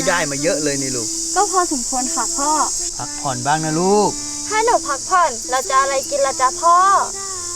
นนี้ได้มาเยอะเลยนี่ลูก ก็พอสมควรค่ะพ่อ พักผ่อนบ้างนะลูก ถ้าหนูพักผ่อนเราจะอะไรกินละจ๊ะพ่อ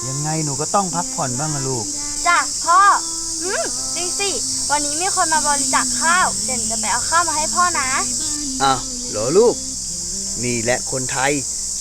ยังไงหนูก็ต้องพักผ่อนบ้างนะลูก จ้ะพ่อ อืมจริงสิ วันนี้มีคนมาบริจาคข้าวเดี๋ยวหนูจะไปเอาข้าวมาให้พ่อนะ อ้าวเหรอลูก นี่แหละคนไทย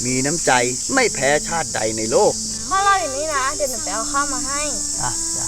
มีน้ำใจไม่แพ้ชาติใดในโลก พ่อรออยู่นี่นะ เดี๋ยวหนูไปเอาข้าวมาให้ อะจ้ะ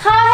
เข้าแถว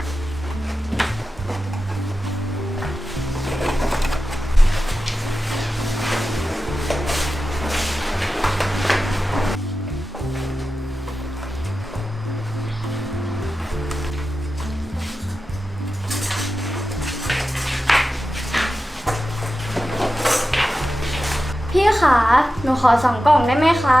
ขาหนูขอสองกล่องได้ไหมคะ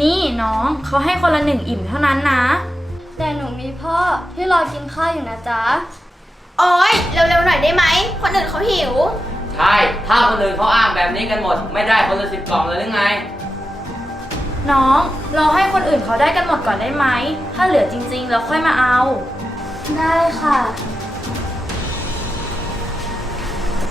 นี่น้องเขาให้คนละหนึ่งอิ่มเท่านั้นนะ แต่หนูมีพ่อที่รอกินข้าวอยู่นะจ๊ะ โอ๊ย เร็วๆหน่อยได้ไหม คนอื่นเขาหิว ใช่ ถ้าคนอื่นเขาอ้างแบบนี้กันหมด ไม่ได้คนละสิบกล่องเลยหรือไง น้องเราให้คนอื่นเขาได้กันหมดก่อนได้ไหม ถ้าเหลือจริงๆเราค่อยมาเอา ได้ค่ะ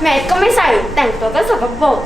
แมสก็ไม่ใส่แต่งตัวก็สกปรก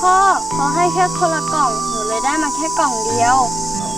พ่อเขาให้แค่คนละกล่องหนูเลยได้มาแค่กล่องเดียว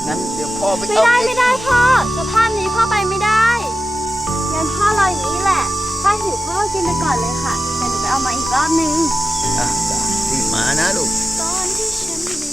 งั้นเดี๋ยวพ่อไปไม่เอาได้เองไม่ได้พ่อสภาพนี้พ่อไปไม่ได้งั้นพ่อรออย่างนี้แหละ ถ้าหิวพ่อกินไปก่อนเลยค่ะเดี๋ยวหนูไปเอามาอีกรอบนึง อะจ้ะรีบมานะลูก ตอนที่ฉันไม่มี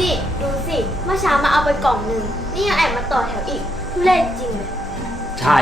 นี่ดูสิเมื่อเช้ามาเอาไปกล่องหนึ่งนี่ยังแอบมาต่อแถวอีกทุเล่จริงเลยใช่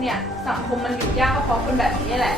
เนี่ยสังคมมันอยู่ยากก็เพราะคนแบบนี้แหละ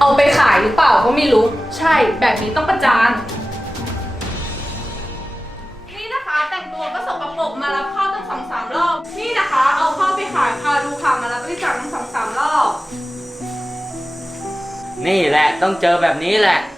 เอาไปขายหรือเปล่าก็ไม่รู้ ใช่แบบนี้ต้องประจาน นี่นะคะแต่งตัวก็สกปรกมารับข้าวตั้งสองสามรอบ นี่นะคะ เอาข้าวไปขายพาดูค่ะมารับบริจาคตั้งสองสามรอบ นี่แหละต้องเจอแบบนี้แหละใช่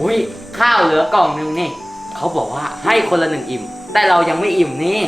อุ้ยข้าวเหลือกล่องหนึงนี่ เขาบอกว่าให้คนละหนึ่งอิ่ม แต่เรายังไม่อิ่มนี่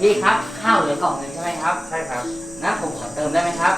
พี่ครับข้าวเหลือกล่องหนึงใช่ไหมครับ ใช่ครับนะผมขอเติมได้ไหมครับ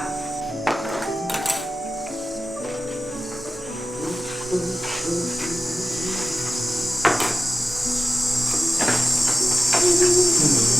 อ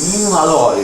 ืมอร่อย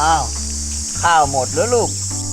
อ้าว ข้าวหมดแล้วลูก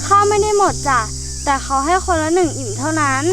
ข้าวไม่ได้หมดจ้ะ แต่เขาให้คนละหนึ่งอิ่มเท่านั้น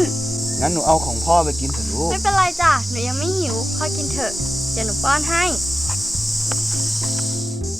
งั้นหนูเอาของพ่อไปกินเถอะลูก ไม่เป็นไรจ้ะ หนูยังไม่หิว พ่อกินเถอะ เดี๋ยวหนูป้อนให้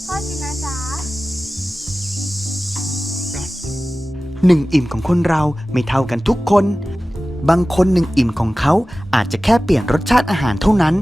พ่อกินนะจ๊ะ หนึ่งอิ่มของคนเราไม่เท่ากันทุกคน บางคนหนึ่งอิ่มของเขาอาจจะแค่เปลี่ยนรสชาติอาหารเท่านั้น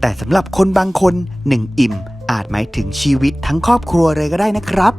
แต่สำหรับคนบางคนหนึ่งอิ่มอาจหมายถึงชีวิตทั้งครอบครัวเลยก็ได้นะครับ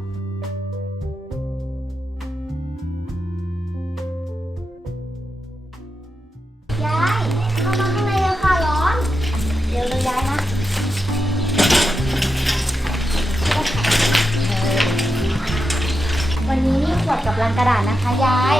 กับลังกระดาษนะคะยาย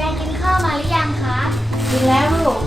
ยายกินข้าวมาหรือยังคะ กินแล้วลูก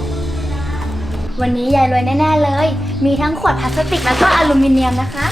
วันนี้ยายรวยแน่ๆเลย มีทั้งขวดพลาสติกแล้วก็อลูมิเนียมนะคะ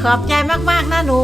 ขอบใจมากๆนะหนู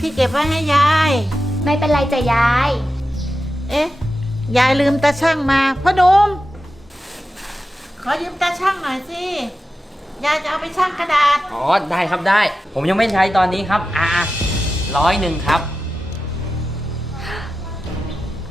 ที่เก็บไว้ให้ยาย ไม่เป็นไรจ้ะยาย เอ๊ะ ยายลืมตาช่างมาพ่อหนุ่มขอยืมตาช่างหน่อยสิ ยายจะเอาไปช่างกระดาษ อ๋อ ได้ครับได้ ผมยังไม่ใช้ตอนนี้ครับ อ่าร้อยหนึ่งครับ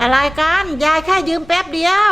อะไรกัน ยายแค่ยืมแป๊บเดียว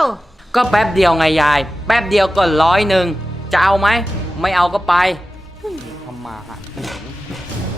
ก็แป๊บเดียวไงยาย แป๊บเดียวก็ร้อยหนึ่งจะเอาไหม ไม่เอาก็ไปทำมาหากิน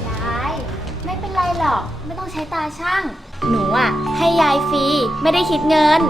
ยายไม่เป็นไรหรอก ไม่ต้องใช้ตาช่าง หนูอะ ให้ยายฟรี ไม่ได้คิดเงิน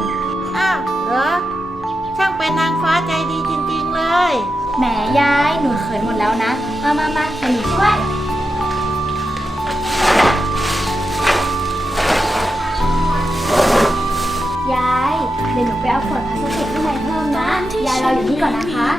อ้าวเหรอ ช่างเป็นนางฟ้าใจดีจริงๆเลย แหมยาย หนูเขินหมดแล้วนะ มามามาเดี๋ยวหนูช่วย เดี๋ยวหนูไปเอาขวดพลาสติกข้างในเพิ่มยายเราอยู่นี่ก่อนนะคะ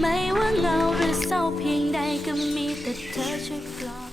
ไม่ว่าเงาหรือเศร้าเพียงใดก็มีแต่เธอช่วยปลอบ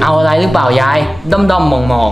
เอาอะไรหรือเปล่ายายด้อมด้อมมองมอง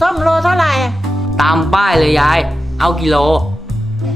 ส้มโลเท่าไหร่ ๆตามป้ายเลยยาย เอากิโล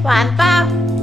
หวานเปล่า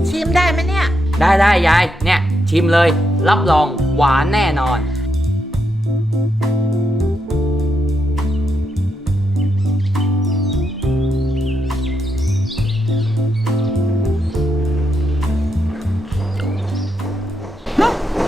ชิมได้ไหมเนี่ย ได้ได้ยาย เนี่ย ชิมเลย รับรองหวานแน่นอน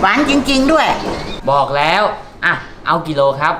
หวานจริง ๆ ด้วย บอกแล้วอะเอากิโลครับ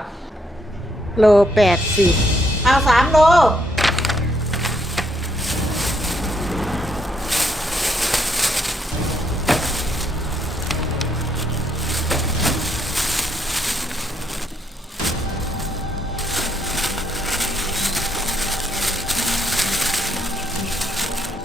โลแปดสิบเอาสามโล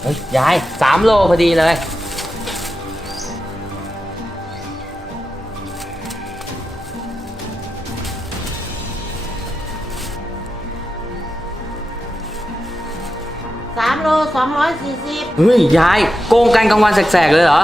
เฮ้ยยายสามโลพอดีเลย สามโลสองร้อยสี่สิบเฮ้ยยายโกงกันกลางวันแสกๆเลยเหรอ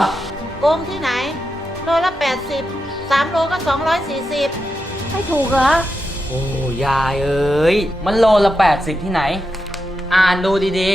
โกงที่ไหน โลละแปดสิบสามโลก็สองร้อยสี่สิบไม่ถูกเหรอ โอ้ยายเอ้ย มันโลละ 80 ที่ไหน อ่านดูดี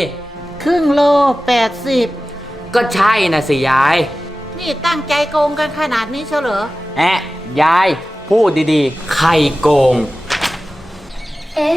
ครึ่งโลแปดสิบๆก็ใช่นะสิยาย นี่ตั้งใจโกงกันขนาดนี้เชียวเหรอแอะยายพูดดีๆ ใครโกง เอ๊ะ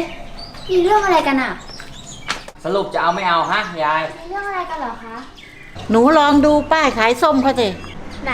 มีเรื่องอะไรกันอะ สรุปจะเอาไม่เอาฮะยาย มีเรื่องอะไรกันเหรอคะ หนูลองดูป้ายขายส้มเขาสิไหน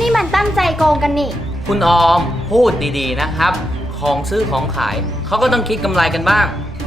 นี่มันตั้งใจโกงกันนี่ คุณออมพูดดีๆนะครับ ของซื้อของขายเขาก็ต้องคิดกำไรกันบ้าง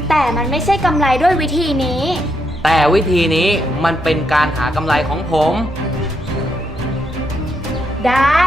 แต่มันไม่ใช่กำไรด้วยวิธีนี้ แต่วิธีนี้มันเป็นการหากำไรของผม ได้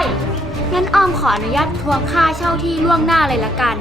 งั้นออมขออนุญาตทวงค่าเช่าที่ล่วงหน้าเลยละกัน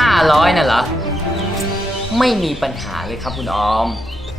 500น่ะเหรอ ไม่มีปัญหาเลยครับคุณออม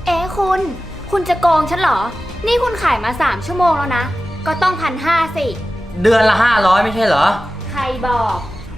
เอ๊ะคุณ คุณจะโกงฉันเหรอ นี่คุณขายมา 3 ชั่วโมงแล้วนะ ก็ต้องพันห้าสิ เดือนละ 500 ไม่ใช่เหรอ ใครบอก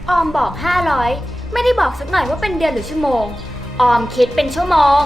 ออมบอก 500 ไม่ได้บอกสักหน่อยว่าเป็นเดือนหรือชั่วโมง ออมคิดเป็นชั่วโมง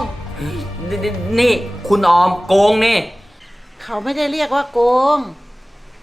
นนนี่คุณออมโกงนี่ เขาไม่ได้เรียกว่าโกง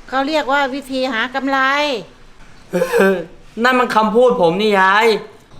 เขาเรียกว่าวิธีหากำไร นั่นมันคำพูดผมนี่ยาย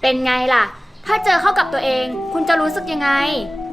เป็นไงล่ะ ถ้าเจอเข้ากับตัวเอง คุณจะรู้สึกยังไง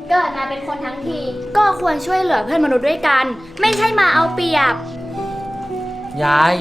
เกิดมาเป็นคนทั้งที ก็ควรช่วยเหลือเพื่อนมนุษย์ด้วยกัน ไม่ใช่มาเอาเปรียบ ยาย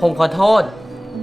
ผมขอโทษ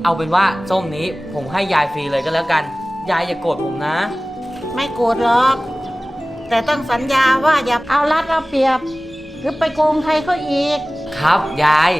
เอาเป็นว่าส้มนี้ผมให้ยายฟรีเลยก็แล้วกัน ยายอย่าโกรธผมนะ ไม่โกรธหรอก แต่ต้องสัญญาว่าอย่าเอารัดเอาเปรียบ หรือไปโกงใครเขาอีก ครับยาย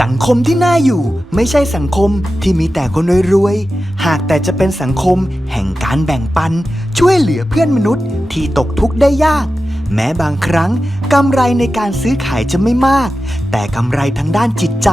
สังคมที่น่าอยู่ไม่ใช่สังคมที่มีแต่คนรวยๆ หากแต่จะเป็นสังคมแห่งการแบ่งปัน ช่วยเหลือเพื่อนมนุษย์ที่ตกทุกข์ได้ยาก แม้บางครั้งกำไรในการซื้อขายจะไม่มาก แต่กำไรทางด้านจิตใจ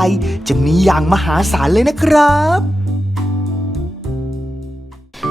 จะมีอย่างมหาศาลเลยนะครับ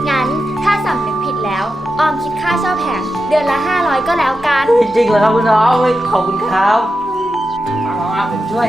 งั้นถ้าสำนึกผิดแล้ว ออมคิดค่าเช่าแผงเดือนละ 500 ก็แล้วกัน จริงๆเหรอครับคุณน้องเฮ้ยขอบคุณครับ มามามาผมช่วย